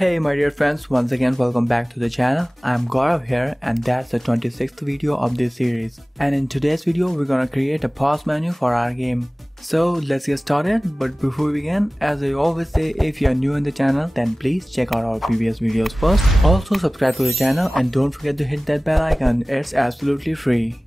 Hey my dear friends, once again welcome back to the channel. I'm Gaurav here and that's the 26th video of this series. And in today's video we're gonna create a pause menu for our game. So let's get started but before we begin, as I always say if you are new in the channel then please check out our previous videos first. Also subscribe to the channel and don't forget to hit that bell icon, it's absolutely free.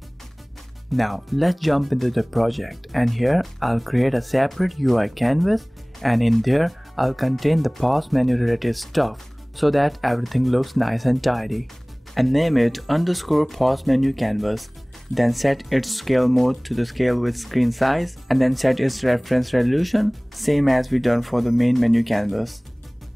Now let's jump into the project and here I'll create a separate UI canvas and in there I'll contain the pause menu related stuff so that everything looks nice and tidy. And name it underscore pause menu canvas. Then set its scale mode to the scale with screen size and then set its reference resolution same as we done for the main menu canvas.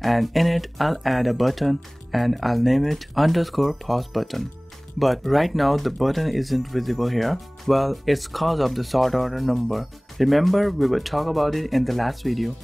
And in it I'll add a button and I'll name it underscore pause button. But right now the button isn't visible here. Well, it's cause of the sort order number. Remember we will talk about it in the last video.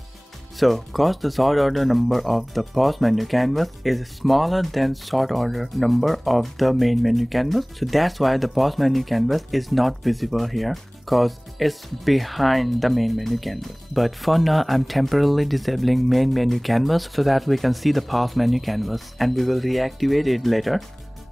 So, cause the sort order number of the pause menu canvas is smaller than sort order number of the main menu canvas. So that's why the pause menu canvas is not visible here cause it's behind the main menu canvas. But for now, I'm temporarily disabling main menu canvas so that we can see the pause menu canvas and we will reactivate it later.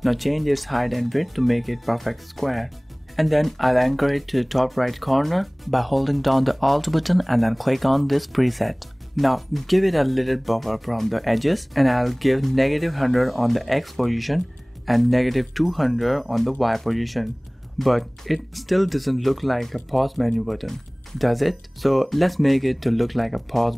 Now change its height and width to make it perfect square. And then I'll anchor it to the top right corner by holding down the Alt button and then click on this preset. Now give it a little buffer from the edges and I'll give negative 100 on the X position and negative 200 on the Y position. But it still doesn't look like a pause menu button, does it? So let's make it to look like a pause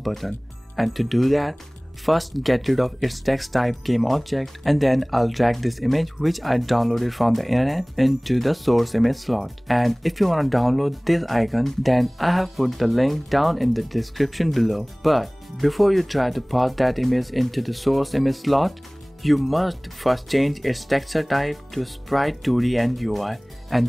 button. And to do that, First get rid of its text type game object and then I'll drag this image which I downloaded from the internet into the source image slot. And if you want to download this icon then I have put the link down in the description below. But before you try to pass that image into the source image slot, you must first change its texture type to sprite 2D and UI and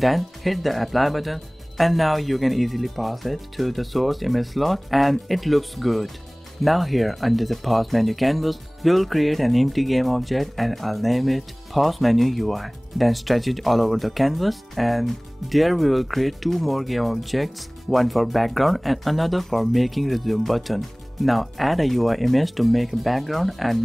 then hit the apply button and now you can easily pass it to the source image slot and it looks good. Now here under the pause menu canvas, we will create an empty game object and I'll name it pause menu UI. Then stretch it all over the canvas and there we will create two more game objects, one for background and another for making resume button. Now add a UI image to make a background and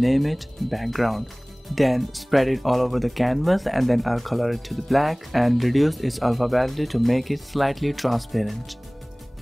name it background. Then spread it all over the canvas and then I'll color it to the black and reduce its alpha value to make it slightly transparent.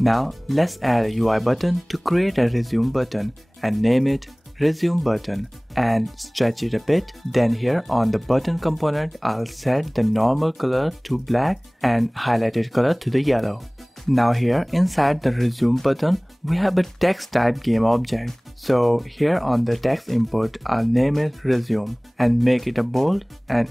Now let's add a UI button to create a resume button and name it resume button and stretch it a bit then here on the button component I'll set the normal color to black and highlighted color to the yellow. Now here inside the resume button we have a text type game object. So here on the text input I'll name it resume and make it a bold and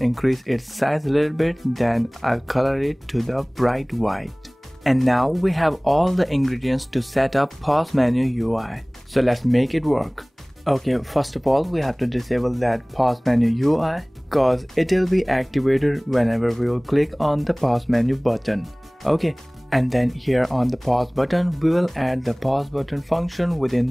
increase its size a little bit then I'll color it to the bright white. And now we have all the ingredients to set up pause menu UI. So let's make it work. Okay, first of all, we have to disable that pause menu UI cause it will be activated whenever we will click on the pause menu button. Okay, and then here on the pause button, we will add the pause button function within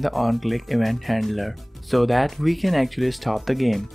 the on-click event handler so that we can actually stop the game.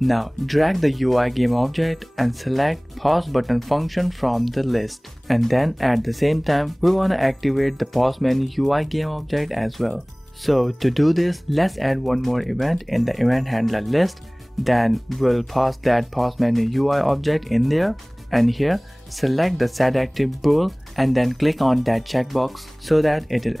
Now drag the UI game object and select pause button function from the list. And then at the same time, we want to activate the pause menu UI game object as well. So to do this, let's add one more event in the event handler list. Then we'll pass that pause menu UI object in there. And here, select the set active bool and then click on that checkbox so that it will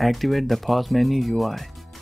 activate the pause menu UI.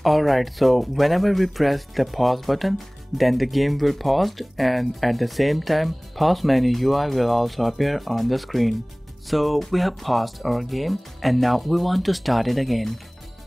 Alright, so whenever we press the pause button, then the game will pause and at the same time pause menu UI will also appear on the screen. So we have paused our game and now we want to start it again.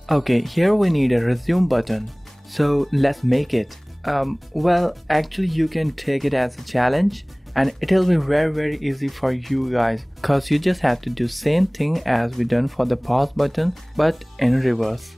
Okay, here we need a resume button. So let's make it. Um, well, actually you can take it as a challenge and it'll be very very easy for you guys cause you just have to do same thing as we done for the pause button but in reverse.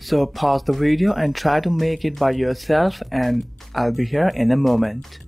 So pause the video and try to make it by yourself and I'll be here in a moment.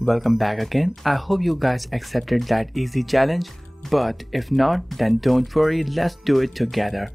Welcome back again. I hope you guys accepted that easy challenge, but if not, then don't worry, let's do it together.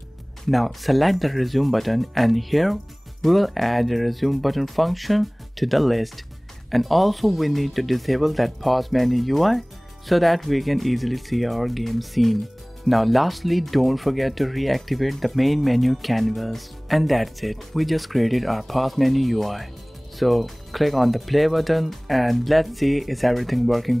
Now select the resume button and here we will add the resume button function to the list. And also we need to disable that pause menu UI so that we can easily see our game scene. Now lastly, don't forget to reactivate the main menu canvas. And that's it, we just created our pause menu UI. So click on the play button and let's see is everything working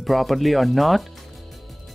properly or not.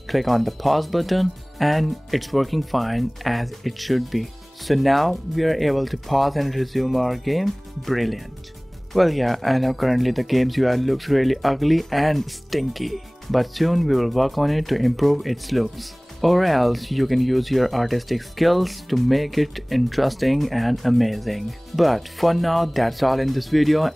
Click on the pause button and it's working fine as it should be. So now we are able to pause and resume our game. Brilliant. Well yeah, I know currently the game's UI looks really ugly and stinky. But soon we will work on it to improve its looks. Or else you can use your artistic skills to make it interesting and amazing. But for now that's all in this video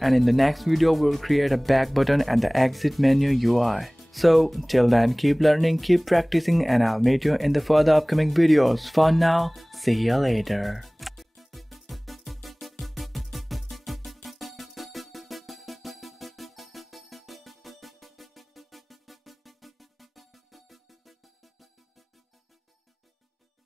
and in the next video we'll create a back button and the exit menu UI. So till then keep learning, keep practicing and I'll meet you in the further upcoming videos. For now, see you later.